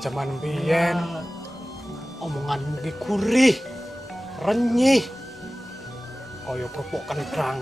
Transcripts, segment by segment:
zaman biyen omonganmu ki gurih, renyih. Kaya kerupuk kentrang.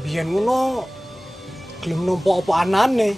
Biyen ngono gelem nampa apa anane.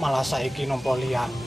Malah saiki nampa liyane.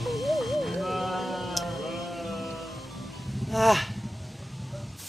Ah,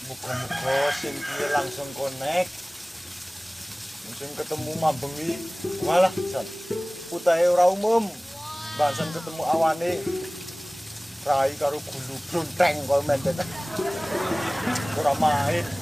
Muga-muga sing langsung connect. Sing ketemu mambengi malah san. Putahe ora umum. Bahasan ketemu awane. Rai karo gulu blonteng kol mendet. Ora main.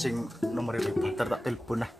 Sing nomor iki bater tak telepon ah.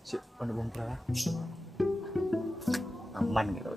Sik ono wong pra. Aman gitu.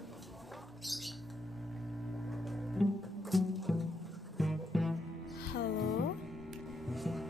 Halo,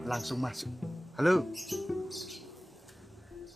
Langsung masuk. Halo.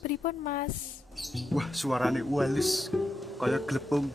pripun Mas? Wah, suarane walis kaya glepung.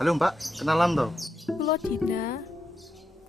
Halo, Mbak. Kenalan to? Kula Dina.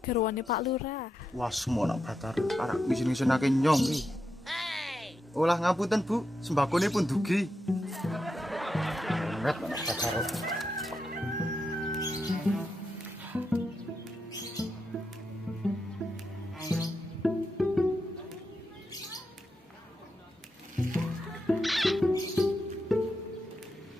Garwane Pak Lurah. Wah, semua nak batar. Arak wisin-wisinake nyong iki. Ulah ngapunten, Bu. sembako ini pun dugi. Banget pacar.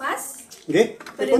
Mas? Beri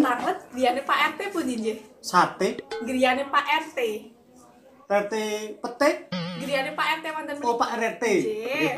griyane Pak RT pundi nggih? Sate, Griyane Pak RT. RT petik, Griyane Pak RT wonten oh Pak RT. Nggih.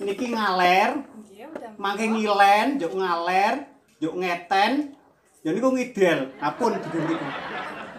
Niki ngaler, Nggih, udah. mangke ngilen, juk ngaler, juk ngeten. Ya niku ngidel. Apun diganti. Nggih,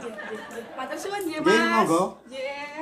nggih, nggih. Matur suwun nggih, Nggih, Mas. monggo. Nggih.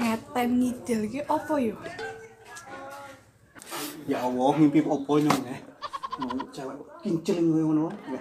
Ngeten ngidel iki apa yo? Ya Allah, mimpi opo nyong eh. Mau cewek kincil ngono. Ya.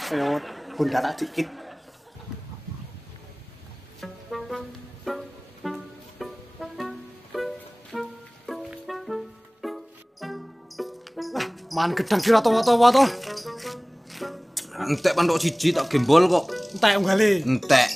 Kaya gondara dikit. Wah, man gedang kira tawa-tawa to. Entek pantok siji tak gembol kok. Entek unggale. Entek.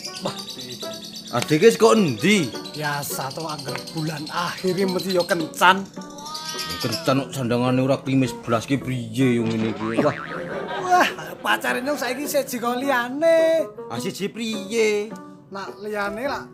Adike kok endi? Biasa to anggar bulan akhir mesti yo kencan. Kok sandangane ora klimis blas ki priye yo ngene iki. Wah, Wah, pacare nyong saiki siji kok liyane. asiji priye? Nak liyane lah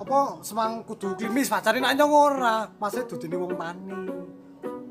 apa semang kudu klimis pacare nak nyong ora, masih dudine wong tani.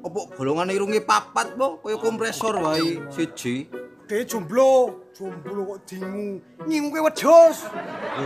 Apa bolongane irunge papat po kaya kompresor wae siji. Dhe jomblo, jomblo kok dingu. Ngingu kowe wedhus.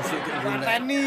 Sik kok ngene. Ngenteni.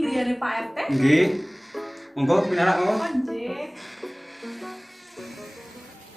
Griyane Pak RT? Nggih. Monggo pinarak monggo. Oh, nggih.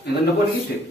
Enten nopo niki, Dik?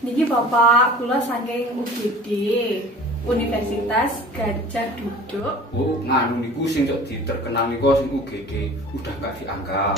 Niki Bapak kula saking UGD Universitas Gajah Duduk Oh, nganu niku sing cok diterkenal niku sing UGD udah gak dianggap.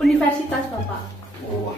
Universitas Bapak. Oh.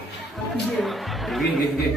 Nggih. Nggih, nggih, nggih.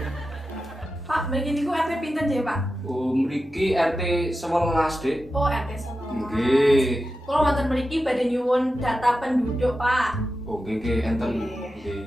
Pak, mriki niku RT pinten nggih, Pak? Oh, mriki RT 11, Dik. Oh, RT sono. Nggih. Kula wonten mriki badhe nyuwun data penduduk, Pak. Oh, nggih, nggih, enten. Nggih. Nggih.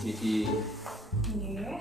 Niki Nggih.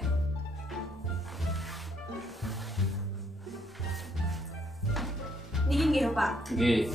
Niki nggih, Pak. nggih.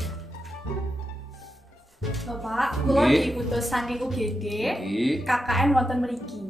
Bapak, kula Nggih. diutus saking UGD Nggih. KKN wonten mriki.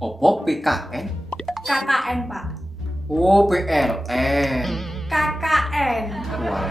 Opo PKN? KKN, Pak. Oh, PLN. KKN. Wah,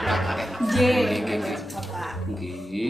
KKN. Nggih, Nggih, nggih. Bapak. Nggih.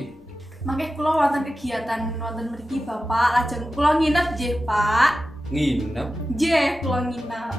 Mangke kula wonten kegiatan wonten mriki Bapak, lajeng kula nginep nggih, Pak. Nginep. Nggih, kula nginep.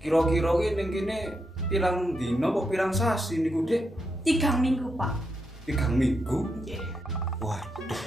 Kira-kira ki ning kene pirang dina apa pirang sasi niku, Dik? Tigang minggu, Pak. Tigang minggu. Nggih. Waduh.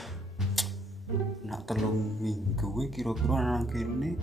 Nak telung minggu kuwi kira-kira nang kene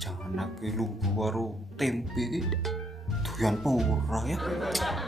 jangan nake lumbu karo tempe iki doyan pura ya.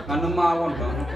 Anu mawon, Bang.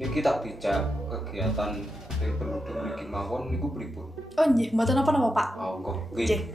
Niki tak dijak kegiatan sing penduduk niki mawon niku pripun? Oh, nggih, mboten apa-apa, Pak. Oh. Nggih.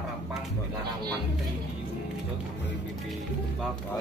Larapan larapan tinggi untuk mengikuti bakal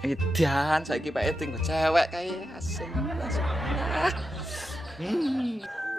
Edan, saiki Pak Eting kok cewek kae asing.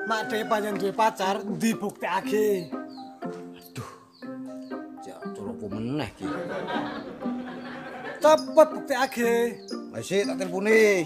Mak dhewe panjen duwe pacar ndi buktekake? Jak tur apa meneh ki. Cepet buktekake. Ayo sik tak teleponi.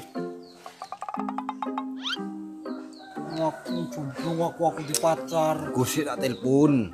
Aku jomblo aku aku di pacar. Gusik tak telepon.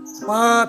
Cepet.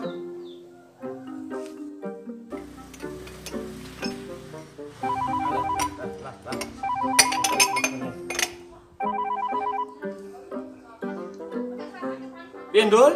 Piye, Ndul?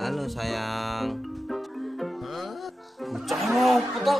Halo sayang. Bocah ngopo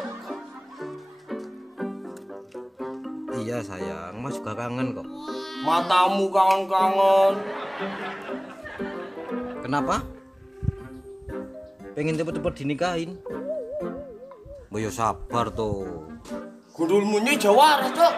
Iya sayang, Mas juga kangen kok. Matamu kangen-kangen. Kenapa? Pengen cepet-cepet dinikahin. Boyo sabar tuh. Gundulmu nyi Jawa to.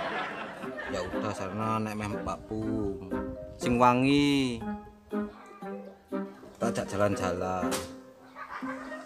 Ya udah sana nek meh Pung. Sing wangi. Tak ajak jalan-jalan.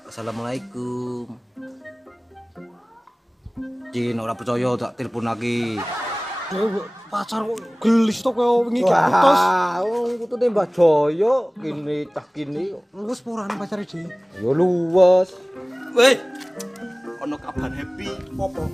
Assalamualaikum. Jin ora percaya tak telepon lagi. Pacar kok gelis to koyo wingi gak putus. wong kutune Mbah Joyo kene cah kene. Wis purane pacare dhewe. Ya luwes. Weh. Ono kabar happy Apa?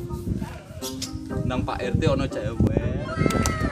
nang Pak RT ono cewek.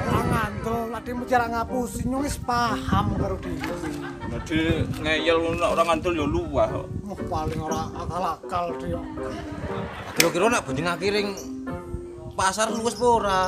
Ora ngandel, adekmu cara ngapusi nyong wis paham karo dhewe. Jadi ngeyel ngono ora ngandel ya luwah. Wah paling ora akal-akal dhewe. Kira-kira nek banding akiring pasar luwes apa ora?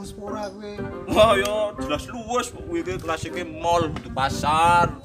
Wis pura kowe. Wah ya jelas luwes kuwi iki klasike mall itu pasar.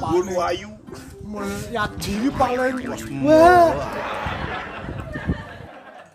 Bulu ayu. Mulia diri paling. Wah.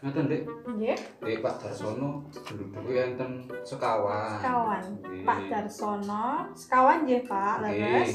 Ngaten, Dik. Nggih. Dik Pak Darsono penduduk enten sekawan. Sekawan. Nggih. Pak Darsono, sekawan nggih, Pak. Nggih. Leres.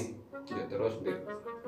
Ya terus Dik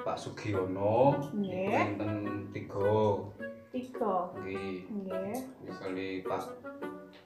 Pak Sugiono Nggih. enten tiga. Tiga. Nggih. Nggih. Misalnya Pak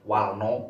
Walno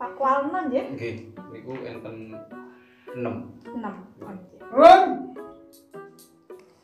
Pak Walno nggih. nggih niku enten 6. 6. Oh, nggih. Run.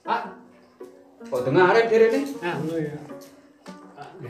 Pak. Kok dengare direne? Anu ya.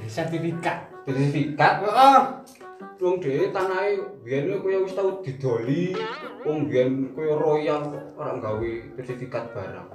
Sertifikat. Sertifikat. Heeh. Wong dhewe tanahe biyen kaya wis tau didoli. Wong biyen kaya royal ora gawe sertifikat barang.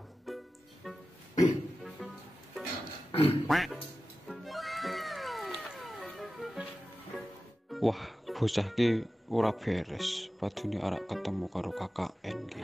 Wah, bocah ki ora beres. Padune arek ketemu karo KKN ki.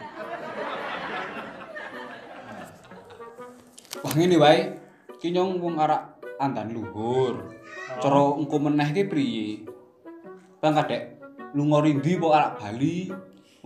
Wah ngene wae. Ki nyong wong arak andan luhur. Cara engko meneh ki priye? Bang Kadek, lunga rindi apa arak Bali?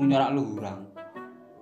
Wong nyarak luhuran.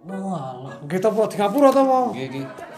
Walah, nggih to apa di ngapura to mau? Nggih nggih.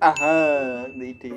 Aha, ide.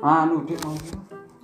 Anu Dik mau ki.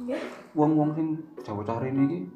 Nggih. Wong-wong sing Jawa Cari iki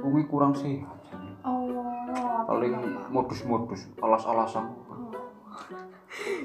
wonge kurang sehat. Oh. Paling modus-modus, alas-alasan.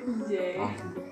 Nggih.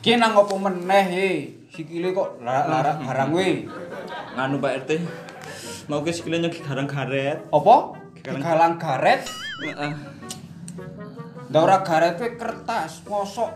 Ki nang opo meneh he? Sikile kok larak barang we. Nganu Pak RT. Mau ke sikile nyegi garang garet. Apa? Galang- garet. Heeh. Ndak ora garet kertas, mosok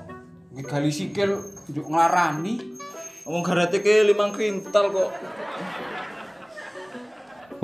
ngegali sikil njuk nglarani. Wong garate ke 5 kintal kok.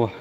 Wah,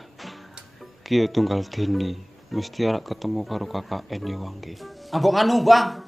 ki tunggal dini. Mesti arek ketemu karo kakak Eni wangke. Ambok nganu, Bang.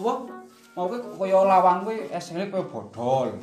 Apa? Mau ke kaya lawang kuwi esene kaya bodol.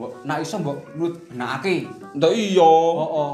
Mbok nak iso mbok nut benakake. Ndak iya. Heeh.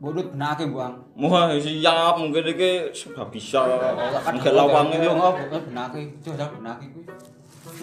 Mbok nut benakake, Bang. Wah, siap mungkin iki sudah bisa. Kan Enggak lawange. Yo mbok benakake. Coba benakake kuwi.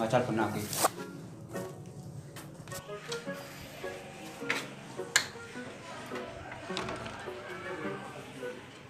Ngajar benakake.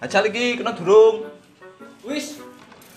Ajal iki kena durung. Wis,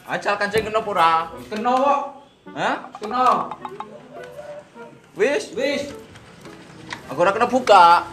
Ajal kancing kena apa ora? kena kok. Hah? Kena. Wis, Wis. aku ora kena buka.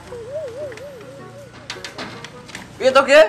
Piye to, Ge?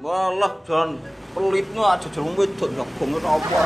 Walah, jan pelitnya aja jelung wedok nyogong ora apa.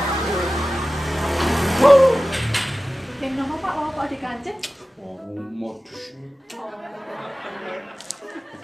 Yang nama pak kok dikancet? Oh, modus.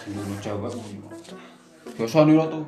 Dino cewek ngono. Biasane ra to,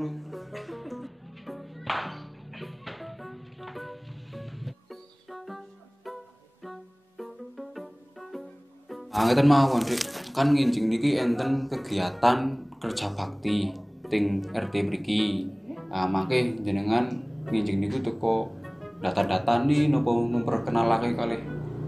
Bro. Ngeten mawon, Dik. Kan nginjing niki enten kegiatan kerja bakti ting RT mriki. Ah, mangke jenengan nginjing niku teko data-data nih nopo memperkenalake kalih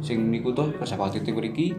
sing niku tuh kerja bakti ting mriki.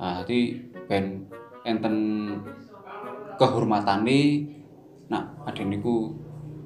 Ah, dadi ben enten kehormatane nak ada niku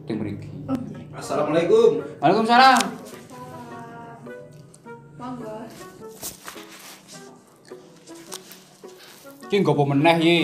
ting mriki. Assalamualaikum. Waalaikumsalam. Monggo. Ki nggo apa meneh ye?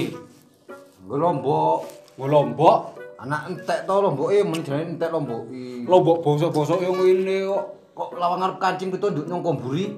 Nggo lombok. Nggo lombok. Anak entek to lomboke men jenenge entek lombok iki. Lombok bosok-bosok yang ngene kok. Kok lawang arep kancing pitunduk nyong komburi.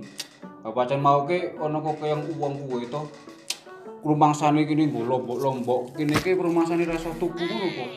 Apa pancen mau ke ana kok kaya uang kuwe to. Rumangsane kene nggo lombok-lombok. Kene iki rumangsane rasa tuku ngono kok.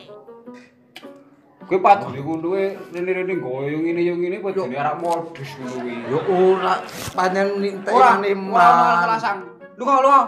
Kowe padune ngono e rene-rene nggo yo ngene yo ngene kok jane arak modus ngono kuwi. Yo ora panjen entek ngene ora ora kelasang. Lunga lunga.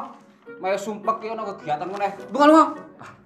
Maya sumpek ki ana kegiatan meneh. Lunga lunga.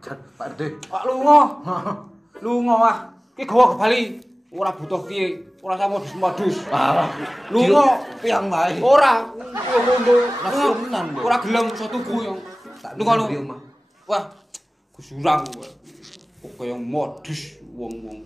Jan Pak RT. Pak lunga. Lunga wah. Ki gawa ke Bali. Ora butuh ki, ora usah modus-modus. Ah, Lunga. piang wae. Ora, yo ngono. Ora gelem iso tuku yo. Tak Lunga di lu. omah. Wah, kusurang kowe. Kok kaya modus wong-wong.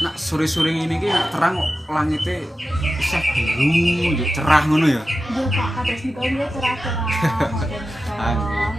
Nak sore-sore iki nak terang kok langite isih biru, njuk cerah ngono ya. Iya pak, kados niku dia cerah-cerah. Ah,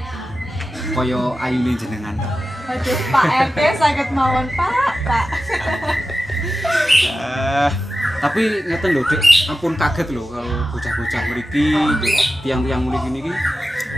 Kaya ayune jenengan. Aduh Pak RT sakit mawon Pak, Pak. Eh, tapi ngeten lho, Dik, ampun kaget lho kalau bocah-bocah mriki, tiang-tiang mriki niki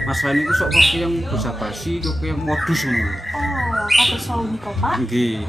masalah niku sok kok yang basa basi, kok yang modus ngono. lho. Oh, kados sawu niku Pak. Nggih.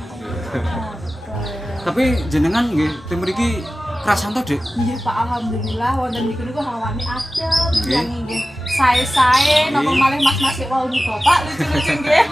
Tapi jenengan nggih tim mriki kerasan to, Dik? Iya Pak, alhamdulillah wonten niku niku hawane adem, yang nggih sae-sae napa Nggih. malih mas-mas sik wau niku Pak, lucu-lucu nggih.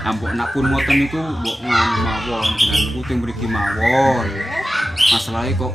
Nah, mbok nak pun ngoten niku mbok nganu mawon, jenengan niku tim mriki mawon. Masalahe kok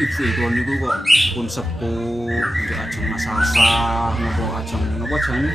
ibu itu niku kok pun sepuh, untuk ajeng masasah, napa ajeng napa jane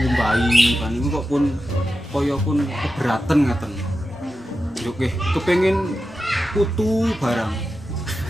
ngumbahi, kan niku kok pun kaya pun keberatan ngeten. Yo nggih kepengin putu barang.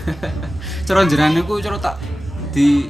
cara jenengan niku cara tak di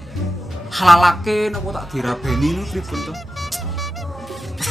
halalake napa tak dirabeni niku pripun to?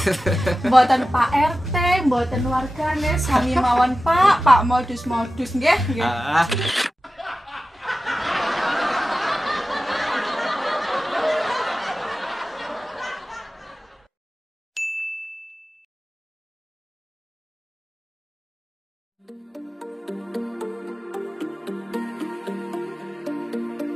Mboten Pak RT, mboten wargane sami mawon Pak, Pak modus-modus nggih nggih. Ah,